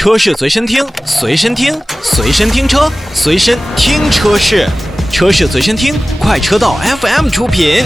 车市随身听，随身听，随身听车，随身听车市，车市随身听，快车道 FM 出品。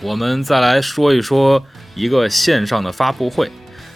我们再来说一说一个线上的发布会。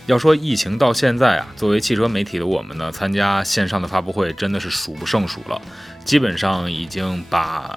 要说疫情到现在啊，作为汽车媒体的我们呢，参加线上的发布会真的是数不胜数了，基本上已经把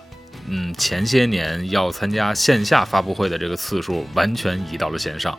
嗯前些年要参加线下发布会的这个次数完全移到了线上。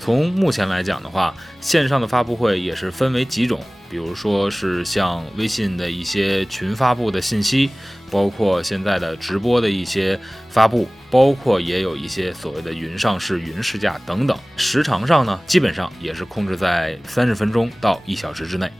从目前来讲的话，线上的发布会也是分为几种，比如说是像微信的一些群发布的信息，包括现在的直播的一些发布，包括也有一些所谓的云上市、云试驾等等。时长上呢，基本上也是控制在三十分钟到一小时之内。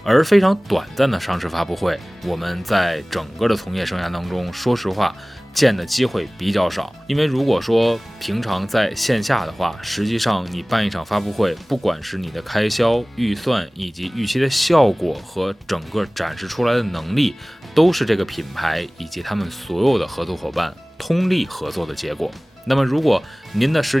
而非常短暂的上市发布会，我们在整个的从业生涯当中，说实话。见的机会比较少，因为如果说平常在线下的话，实际上你办一场发布会，不管是你的开销预算以及预期的效果和整个展示出来的能力，都是这个品牌以及他们所有的合作伙伴通力合作的结果。那么如果您的时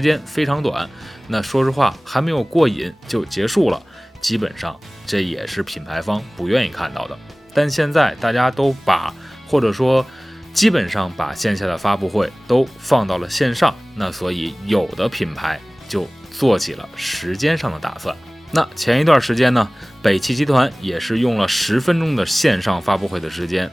间非常短，那说实话还没有过瘾就结束了，基本上这也是品牌方不愿意看到的。但现在大家都把或者说。基本上把线下的发布会都放到了线上，那所以有的品牌就做起了时间上的打算。那前一段时间呢，北汽集团也是用了十分钟的线上发布会的时间，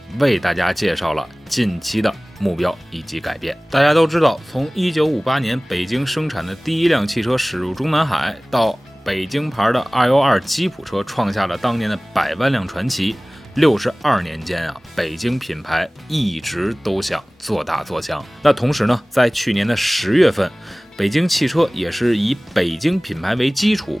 为大家介绍了近期的目标以及改变。大家都知道，从一九五八年北京生产的第一辆汽车驶入中南海，到北京牌的二幺二吉普车创下了当年的百万辆传奇。六十二年间啊，北京品牌一直都想做大做强。那同时呢，在去年的十月份。北京汽车也是以北京品牌为基础，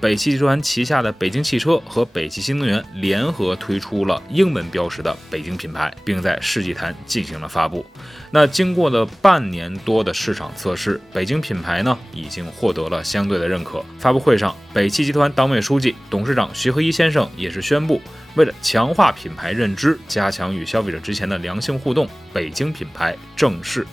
北汽集团旗下的北京汽车和北汽新能源联合推出了英文标识的北京品牌，并在世纪坛进行了发布。那经过了半年多的市场测试，北京品牌呢已经获得了相对的认可。发布会上，北汽集团党委书记、董事长徐和一先生也是宣布，为了强化品牌认知，加强与消费者之前的良性互动，北京品牌正式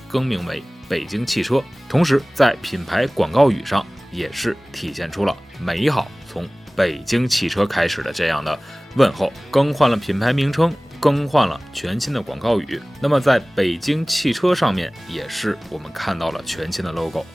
更名为。北京汽车，同时在品牌广告语上也是体现出了美好从北京汽车开始的这样的问候，更换了品牌名称，更换了全新的广告语。那么在北京汽车上面，也是我们看到了全新的 logo。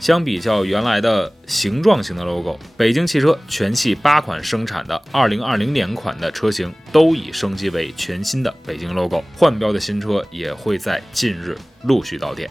相比较原来的形状型的 logo，北京汽车全系八款生产的2020年款的车型都已升级为全新的北京 logo，换标的新车也会在近日陆续到店。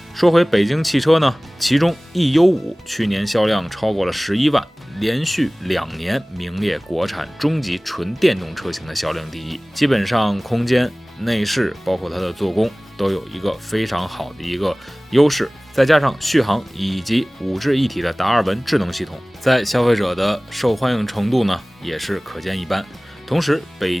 说回北京汽车呢，其中 EU5 去年销量超过了十一万，连续两年名列国产中级纯电动车型的销量第一。基本上空间、内饰，包括它的做工，都有一个非常好的一个优势。再加上续航以及五智一体的达尔文智能系统，在消费者的受欢迎程度呢，也是可见一斑。同时，北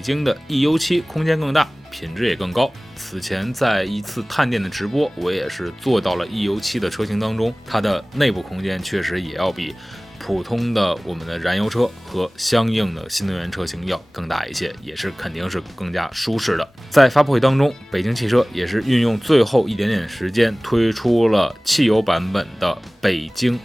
京的 EU7 空间更大。品质也更高。此前在一次探店的直播，我也是做到了 E U 七的车型当中，它的内部空间确实也要比普通的我们的燃油车和相应的新能源车型要更大一些，也是肯定是更加舒适的。在发布会当中，北京汽车也是运用最后一点点时间推出了汽油版本的北京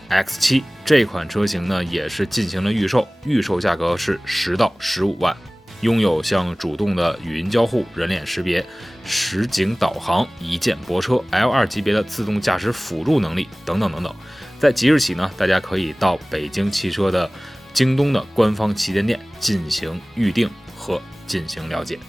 X 七这款车型呢，也是进行了预售，预售价格是十到十五万。拥有像主动的语音交互、人脸识别、实景导航、一键泊车、L2 级别的自动驾驶辅助能力等等等等。在即日起呢，大家可以到北京汽车的京东的官方旗舰店进行预定和进行了解。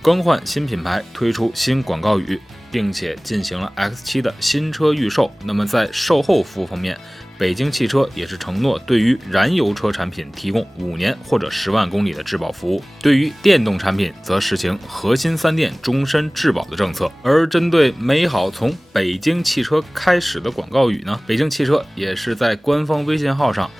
更换新品牌，推出新广告语，并且进行了 X7 的新车预售。那么在售后服务方面，北京汽车也是承诺，对于燃油车产品提供五年或者十万公里的质保服务；对于电动产品，则实行核心三电终身质保的政策。而针对“美好从北京汽车开始”的广告语呢，北京汽车也是在官方微信号上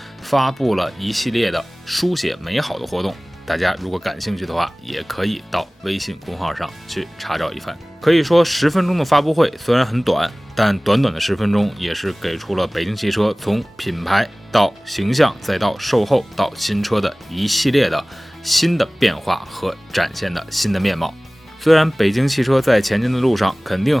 发布了一系列的书写美好的活动。大家如果感兴趣的话也可以到微信公号上去查找一番。可以说十分钟的发布会虽然很短但短短的十分钟也是给出了北京汽车从品牌到形象再到售后到新车的一系列的新的变化和展现的新的面貌。虽然北京汽车在前进的路上肯定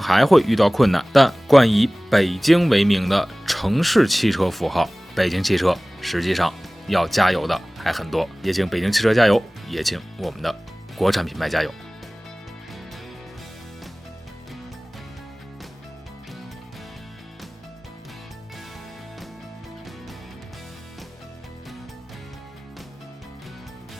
还会遇到困难但冠以北京为名的城市汽车符号北京汽车实际上要加油的。还很多也请北京汽车加油也请我们的国产品牌加油。